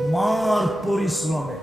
মার পরিশ্রমে।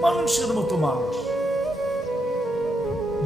মানুষের মতো মানুষ।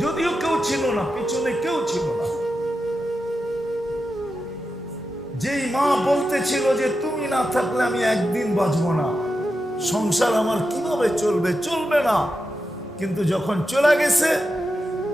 যদিও কেউ ছিল না, পিছনে কেউ ছিল না। যেই মা বলতেছিল যে, তুমি না থাকলে আমি একদিন বাঁচবো না। সংসার আমার কীভাবে চলবে? চলবে না। কিন্তু যখন চলে গেছে,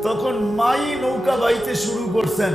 তখন মাই নৌকা বাইতে শুরু করছেন।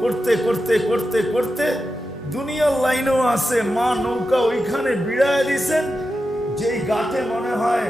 করতে করতে করতে করতে দুনিয়ার লাইনেও আছে, মা নৌকা ওইখানে বিড়ায় দিছেন। যেই গাটে মনে হয়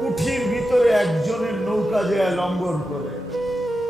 কুঠির ভিতরে একজনের নৌকা যায় লঙ্ঘন করে।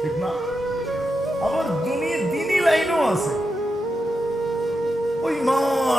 ঠিক না? আবার দুনিয়া দিনই লাইনও আছে। ওই মা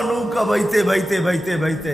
নৌকা বাইতে বাইতে বাইতে বাইতে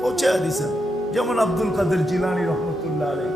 পৌঁছে দিছেন। যেমন আব্দুল কাদের জিলানি রহমতুল্লাহ আলাই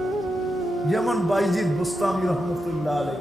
যেমন বাইজিদ বুস্তামি রহমতুল্লাহ আলাই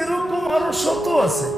এরকম আরও শত আছে।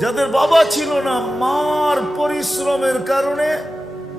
যাদের বাবা ছিল না, মার পরিশ্রমের কারণে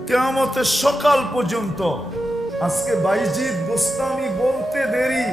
কেমতের সকাল পর্যন্ত, আজকে বাইজিদ গোস্তামি বলতে দেরি,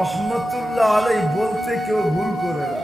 রহমতুল্লাহ আলাই বলতে কেউ ভুল করে না।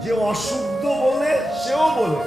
যে অশুদ্ধ বলে, সেও বলে।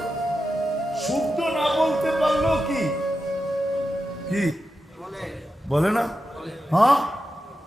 শুদ্ধ না বলতে পারল কি? কি? বলে না? হ্যাঁ?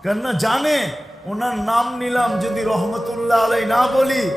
কেননা জানে, ওনার নাম নিলাম যদি রহমতুল্লাহ আলাই না বলি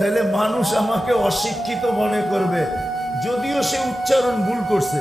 তাহলে মানুষ আমাকে অশিক্ষিত মনে করবে। যদিও সে উচ্চারণ ভুল করছে।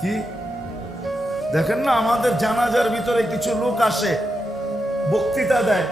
কি? দেখেন না, আমাদের জানাজার ভিতরে কিছু লোক আসে, বক্তৃতা দেয়।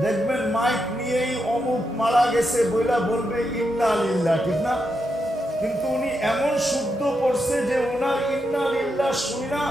দেখবেন মাইক নিয়েই অমুক মারা গেছে বইলা বলবে, ইন্না লিল্লাহ ঠিক না? কিন্তু উনি এমন শুদ্ধ পড়ছে যে ওনার ইন্না লিল্লাহ শুই না।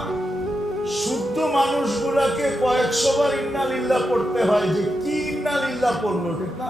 শুদ্ধ মানুষগুলাকে কয়েকশো বার ইন্না লিল্লাহ পড়তে হয় যে কি ইন্না লিল্লাহ পড়ল ঠিক না?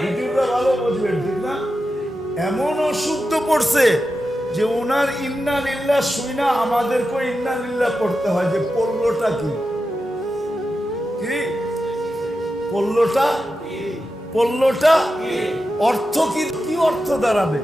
ভিডিওটা ভালো বুঝবেন, ঠিক না? এমন অশুদ্ধ পড়ছে যে ওনার ইন্না লিল্লাহ শুই না আমাদেরকে ইন্না লিল্লাহ পড়তে হয়, যে পড়লোটা কি? কি? পড়লোটা পড়লোটা অর্থ কি? কি অর্থ দাঁড়াবে?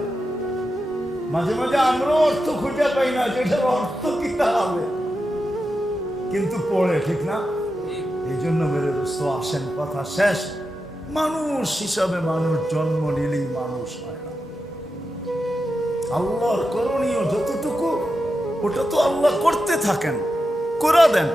মাঝে মাঝে আমরাও অর্থ খুঁজে পাই না যেটার অর্থ কি দাঁড়াবে কিন্তু পড়ে, ঠিক না? এই জন্য মেরে দোস্ত আসেন, কথা শেষ। মানুষ হিসাবে মানুষ, জন্ম নিলেই মানুষ হয় না। আল্লাহর করণীয় যতটুকু, ওটা তো আল্লাহ করতে থাকেন, করে দেন।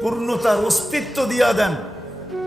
পূর্ণতার অস্তিত্ব দিয়া দেন।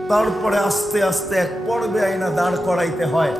তারপরে আস্তে আস্তে এক পর্বে আইনা দাঁড় করাইতে হয়।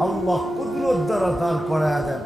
আল্লাহ কুদরত দ্বারা দাঁড় করাইয়া দেন।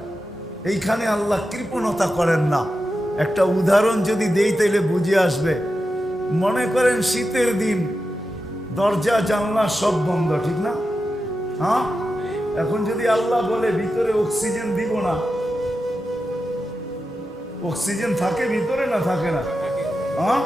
এইখানে আল্লাহ কৃপণতা করেন না। একটা উদাহরণ যদি দেই, তাইলে বুঝে আসবে। মনে করেন শীতের দিন দরজা, জানলা সব বন্ধ, ঠিক না? হ্যাঁ? এখন যদি আল্লাহ বলে ভিতরে অক্সিজেন দিব না, অক্সিজেন থাকে ভিতরে না থাকে না? হ্যাঁ?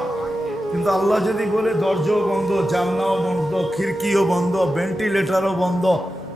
কিন্তু আল্লাহ যদি বলে দরজাও বন্ধ, জানলাও বন্ধ, খিড়কিও বন্ধ ভেন্টিলেটারও বন্ধ,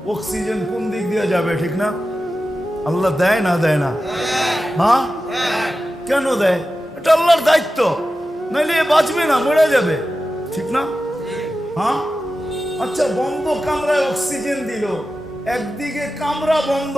অক্সিজেন কোন দিক দিয়ে যাবে, ঠিক না? আল্লাহ দেয় না দেয় না? হ্যাঁ? কেন দেয়? এটা আল্লাহর দায়িত্ব। নাইলে বাঁচবে না মরে যাবে। ঠিক না? হ্যাঁ? আচ্ছা বন্ধ কামরায় অক্সিজেন দিল। একদিকে কামরা বন্ধ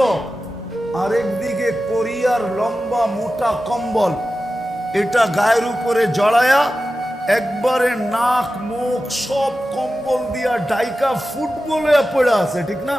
আরেকদিকে কোরিয়ার লম্বা মোটা কম্বল। এটা গায়ের উপরে জড়ায়া একবারে নাক মুখ সব কম্বল দিয়া ডাইকা ফুটবলে পড়ে আছে ঠিক না?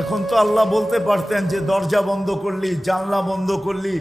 এখন তো আল্লাহ বলতে পারতেন যে দরজা বন্ধ করলি জানলা বন্ধ করলি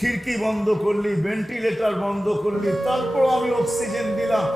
খিড়কি বন্ধ করলি ভেন্টিলেটর বন্ধ করলি তারপর আমি অক্সিজেন দিলাম।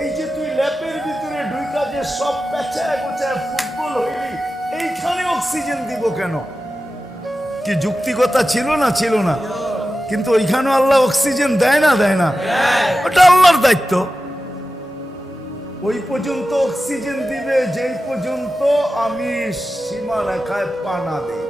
এই যে তুই ল্যাপের ভিতরে ঢুইকা যে সব পেঁচায় পেঁচায় ফুটবল হইলি, এইখানে অক্সিজেন দিব কেন? কি যুক্তিকতা ছিল না? ছিল না। কিন্তু ওইখানেও আল্লাহ অক্সিজেন দেয় না দেয় না। ওটা আল্লাহর দায়িত্ব। ওই পর্যন্ত অক্সিজেন দিবে, যেই পর্যন্ত আমি সীমা রেখায় পা না দিই।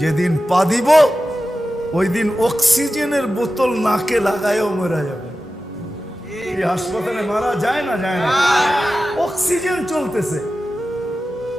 যেদিন পা দিব ওই দিন অক্সিজেনের বোতল নাকে লাগায়ও মরা যাবে। এই হাসপাতালে মারা যায় না যায় না। অক্সিজেন চলতেছে।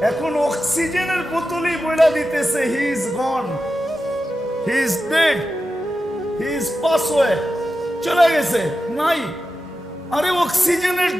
এখন অক্সিজেনের বোতলই বইলা দিতেছে। He is gone he is dead he is pass away চলে গেছে। নাই। আরে অক্সিজেনের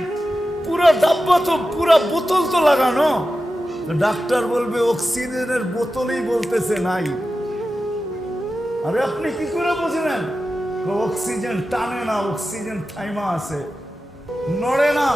পুরা ডাব্বা তো, পুরা বোতল তো লাগানো। ডাক্তার বলবে, অক্সিজেনের বোতলই বলতেছে নাই। আরে আপনি কি করে বুঝলেন? অক্সিজেন টানে না, অক্সিজেন থাইমা আছে। নড়ে না।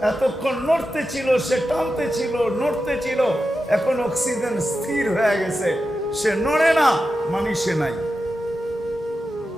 এতক্ষণ নড়তে ছিল, সে টানতে ছিল, নড়তে ছিল। এখন অক্সিজেন স্থির হয়ে গেছে। সে নড়ে না মানে সে নাই।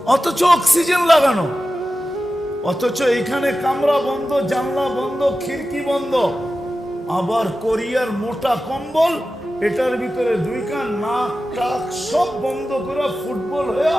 অথচ অক্সিজেন লাগানো। অথচ এখানে কামরা বন্ধ, জানলা বন্ধ, খিড়কি বন্ধ। আবার কোরিয়ার মোটা কম্বল এটার ভিতরে দুই কান, নাক টাক সব বন্ধ করে ফুটবল হয়ে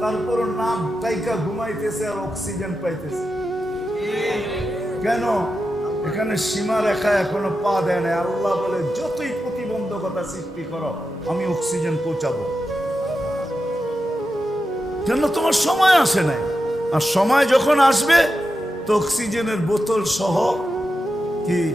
তারপর নাক টাইকা ঘুমাইতেছে আর অক্সিজেন পাইতেছে। কেন? এখানে সীমা রেখা এখনও পা দেয় না আল্লাহ বলে, যতই প্রতিবন্ধকতা সৃষ্টি করো, আমি অক্সিজেন পৌঁছাবো। কেন? তোমার সময় আসে নাই। আর সময় যখন আসবে, তো অক্সিজেনের বোতল সহ কি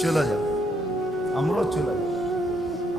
চলে যাবে? আমরাও চলে যাব।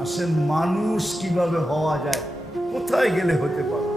আসেন মানুষ কীভাবে হওয়া যায়, কোথায় গেলে হতে পারে?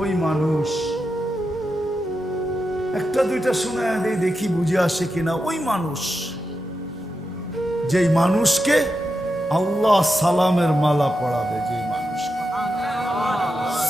ওই মানুষ। একটা দুইটা শুনে দেই, দেখি বুঝে আসে কিনা। ওই মানুষ, যেই মানুষকে আল্লাহ সালামের মালা পড়াবে, যেই মানুষ।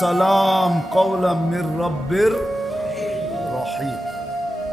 সালাম কৌলাম মির রব্বের রহিম।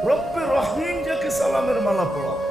রব্বের রহিম যাকে সালামের মালা পড়াবে।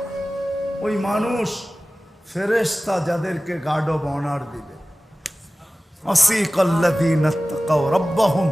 ওই মানুষ ফেরেস্তা যাদেরকে গার্ড অব অনার দিবে অসিক আল্লাযীনা তাকাউ রাব্বাহুম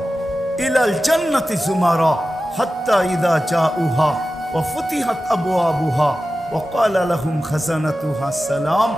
ইলাল জান্নাতি জুমারা হাত্তা ইযা জাউহা ওয়া ফুতিহাত আবওয়াবুহা ওয়া ক্বালা লাহুম খাজানাতুহা সালাম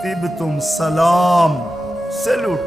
তিবতুম সালাম স্যালুট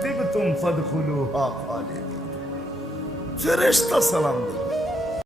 তিবতুম ফাদখুলুহা খালিদিন ফেরেস্তা সালাম দিবে